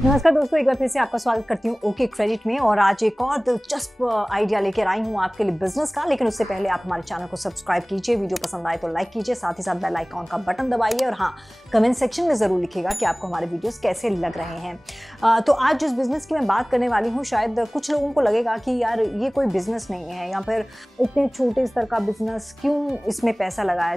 नमस्कार दोस्तों, एक बार फिर से आपका स्वागत करती हूँ ओके क्रेडिट में। और आज एक और दिलचस्प आइडिया लेकर आई हूँ आपके लिए बिज़नेस का। लेकिन उससे पहले आप हमारे चैनल को सब्सक्राइब कीजिए, वीडियो पसंद आए तो लाइक कीजिए, साथ ही साथ बेल आइकॉन का बटन दबाइए। और हाँ कमेंट सेक्शन में ज़रूर लिखिएगा कि आपको हमारे वीडियोस कैसे लग रहे हैं। तो आज जिस बिज़नेस की मैं बात करने वाली हूँ, शायद कुछ लोगों को लगेगा कि यार, ये कोई बिज़नेस नहीं है। या फिर इतने छोटे स्तर का बिज़नेस क्यों इसमें पैसा लगाया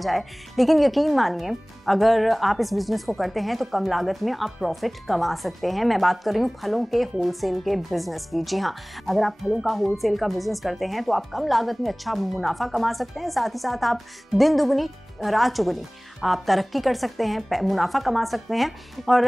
जाए? लेकिन यकीन मानिए, अगर आप इस बिज़नेस को करते हैं तो कम लागत में आप प्रॉफिट कमा सकते हैं। मैं बात कर रही हूँ फलों के होलसेल के बिज़नेस की। जी हाँ अगर आप फलों का होलसेल का बिज़नेस करते हैं तो आप कम लागत में अच्छा मुनाफा कमा सकते हैं। साथ ही साथ आप दिन दुगुनी रात चुगनी आप तरक्की कर सकते हैं मुनाफा कमा सकते हैं और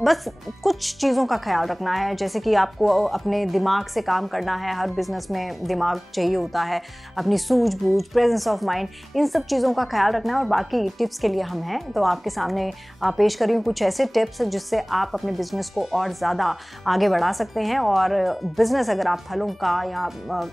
बस कुछ चीज़ों का ख्याल रखना है। जैसे कि आपको अपने दिमाग से काम करना है, हर बिज़नेस में दिमाग चाहिए होता है। अपनी सूझबूझ प्रेजेंस ऑफ़ माइंड इन सब चीज़ों का ख्याल रखना है और बाकी टिप्स के लिए हम हैं। तो आपके सामने पेश कर रही हूँ कुछ ऐसे टिप्स जिससे आप अपने बिज़नेस को और ज़्यादा आगे बढ़ा सकते हैं और बिज़नेस अगर आप फलों का या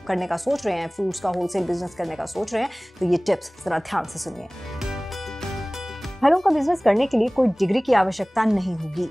करने का सोच रहे हैं फ्रूट्स का होलसेल बिज़नेस करने का सोच रहे हैं तो ये टिप्स ज़रा ध्यान से सुनिए। फलों का बिज़नेस करने के लिए कोई डिग्री की आवश्यकता नहीं होगी।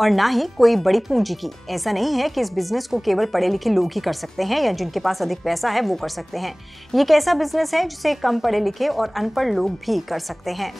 और ना ही कोई बड़ी पूंजी की। ऐसा नहीं है कि इस बिज़नेस को केवल पढ़े लिखे लोग ही कर सकते हैं या जिनके पास अधिक पैसा है वो कर सकते हैं। ये एक ऐसा बिज़नेस है जिसे कम पढ़े लिखे और अनपढ़ लोग भी कर सकते हैं।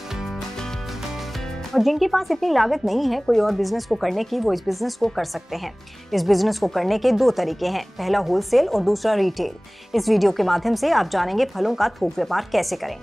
और जिनके पास इतनी लागत नहीं है, कोई और बिज़नेस को करने की, वो इस बिज़नेस को कर सकते हैं। इस बिज़नेस को करने के दो तरीके हैं। पहला होलसेल और दूसरा रिटेल इस वीडियो के माध्यम से आप जानेंगे फलों का थोक व्यापार कैसे करें।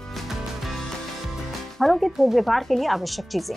फलों के थोक व्यापार के लिए आवश्यक चीज़ें।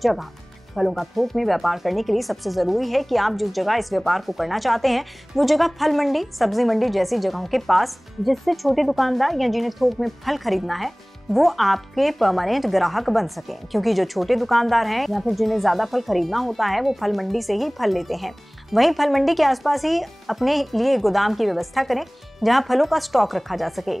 जगह। फलों का थोक में व्यापार करने के लिए सबसे ज़रूरी है कि आप जिस जगह इस व्यापार को करना चाहते हैं, वो जगह फल मंडी, सब्ज़ी मंडी जैसी जगहों के पास, जिससे छोटे दुकानदार या जिन्हें थोक में फल खरीदना है, वो आपके परमानेंट ग्राहक बन सके। क्योंकि जो छोटे दुकानदार हैं या फिर जिन्हें ज़्यादा फल खरीदना होता है, वो फल मंडी से ही फल लेते हैं। वहीं फल मंडी के आसपास ही अपने लिए गोदाम की व्यवस्था करें, जहाँ फलों का स्टॉक रखा जा सके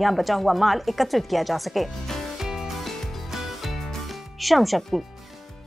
या बचा हुआ माल एकत्रित किया जा सके। श्रम शक्ति।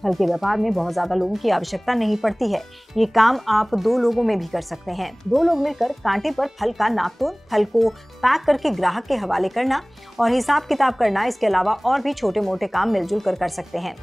फल के व्यापार में बहुत ज़्यादा लोगों की आवश्यकता नहीं पड़ती है। ये काम आप दो लोगों में भी कर सकते हैं। दो लोग मिलकर कांटे पर फल का नापतोल, फल को पैक करके ग्राहक के हवाले करना और हिसाब किताब करना, इसके अलावा और भी छोटे मोटे काम मिलजुल कर कर सकते हैं।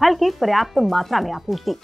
फल की पर्याप्त मात्रा में आपूर्ति।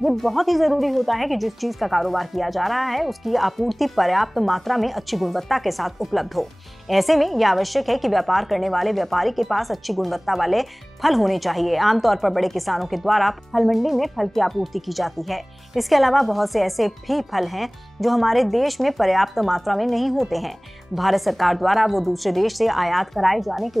ये बहुत ही ज़रूरी होता है कि जिस चीज़ का कारोबार किया जा रहा है, उसकी आपूर्ति पर्याप्त मात्रा में अच्छी गुणवत्ता के साथ उपलब्ध हो। ऐसे में यह आवश्यक है कि व्यापार करने वाले व्यापारी के पास अच्छी गुणवत्ता वाले फल होने चाहिए। आमतौर पर बड़े किसानों के द्वारा फल मंडी में फल की आपूर्ति की जाती है। इसके अलावा बहुत से ऐसे भी फल हैं जो हमारे देश में पर्याप्त मात्रा में नहीं होते हैं। भारत सरकार द्वारा वो दूसरे देश से आयात कराए जाने के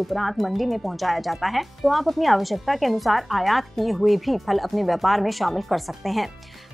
उपरांत मंडी में पहुँचाया जाता है। तो आप अपनी आवश्यकता के अनुसार आयात किए हुए भी फल अपने व्यापार में शामिल कर सकते हैं।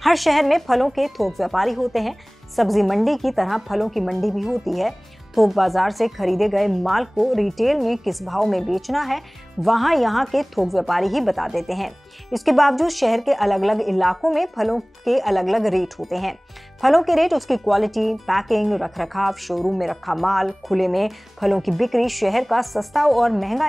हर शहर में फलों के थोक व्यापारी होते हैं। सब्ज़ी मंडी की तरह फलों की मंडी भी होती है। थोक बाज़ार से खरीदे गए माल को रिटेल में किस भाव में बेचना है, वहाँ यहाँ के थोक व्यापारी ही बता देते हैं। इसके बावजूद शहर के अलग अलग इलाकों में फलों के अलग अलग रेट होते हैं। फलों के रेट, उसकी क्वालिटी, पैकिंग रख रखाव शोरूम में रखा माल, खुले में फलों की बिक्री, शहर का सस्ता और महँगा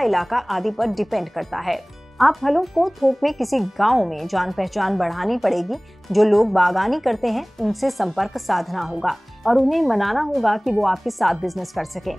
इलाका आदि पर डिपेंड करता है। आप फलों को थोक में किसी गाँव में जान पहचान बढ़ानी पड़ेगी। जो लोग बागानी करते हैं, उनसे संपर्क साधना होगा और उन्हें मनाना होगा कि वो आपके साथ बिज़नेस कर सके।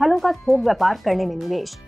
फलों का थोक व्यापार करने में निवेश।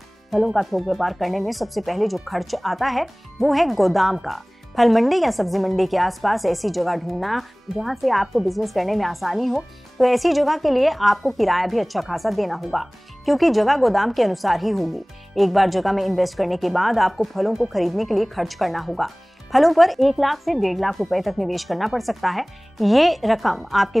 फलों का थोक व्यापार करने में सबसे पहले जो खर्च आता है, वो है गोदाम का। फल मंडी या सब्ज़ी मंडी के आसपास ऐसी जगह ढूंढना, जहाँ से आपको बिज़नेस करने में आसानी हो तो ऐसी जगह के लिए आपको किराया भी अच्छा खासा देना होगा, क्योंकि जगह गोदाम के अनुसार ही होगी। एक बार जगह में इन्वेस्ट करने के बाद आपको फलों को खरीदने के लिए खर्च करना होगा। फलों पर एक लाख से डेढ़ लाख रुपए तक निवेश करना पड़ सकता है। ये रकम आपके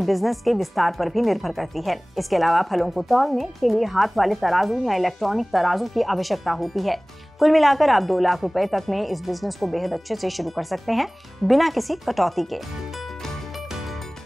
बिज़नेस के विस्तार पर भी निर्भर करती है। इसके अलावा फलों को तोलने के लिए हाथ वाले तराजू या इलेक्ट्रॉनिक तराजू की आवश्यकता होती है। कुल मिलाकर आप दो लाख रुपए तक में इस बिज़नेस को बेहद अच्छे से शुरू कर सकते हैं, बिना किसी कटौती के।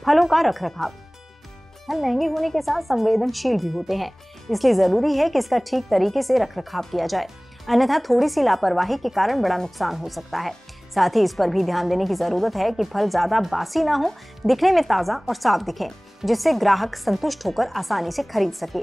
फलों का रख रखाव फल महँगे होने के साथ संवेदनशील भी होते हैं, इसलिए ज़रूरी है कि इसका ठीक तरीके से रख रखाव किया जाए। अन्यथा थोड़ी सी लापरवाही के कारण बड़ा नुकसान हो सकता है। साथ ही इस पर भी ध्यान देने की ज़रूरत है कि फल ज़्यादा बासी ना हो, दिखने में ताज़ा और साफ़ दिखे, जिससे ग्राहक संतुष्ट होकर आसानी से खरीद सके।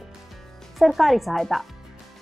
सरकारी सहायता।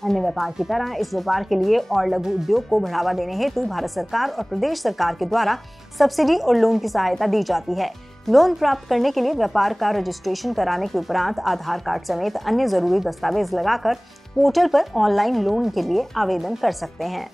अन्य व्यापार की तरह इस व्यापार के लिए और लघु उद्योग को बढ़ावा देने हेतु भारत सरकार और प्रदेश सरकार के द्वारा सब्सिडी और लोन की सहायता दी जाती है। लोन प्राप्त करने के लिए व्यापार का रजिस्ट्रेशन कराने के उपरांत आधार कार्ड समेत अन्य ज़रूरी दस्तावेज़ लगाकर पोर्टल पर ऑनलाइन लोन के लिए आवेदन कर सकते हैं।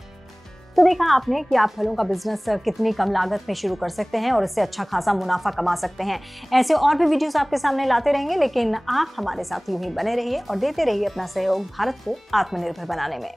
तो देखा आपने कि आप फलों का बिज़नेस कितनी कम लागत में शुरू कर सकते हैं और इससे अच्छा खासा मुनाफा कमा सकते हैं। ऐसे और भी वीडियोस आपके सामने लाते रहेंगे, लेकिन आप हमारे साथ यूँ ही बने रहिए और देते रहिए अपना सहयोग भारत को आत्मनिर्भर बनाने में।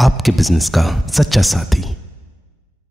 आपके बिज़नेस का सच्चा साथी।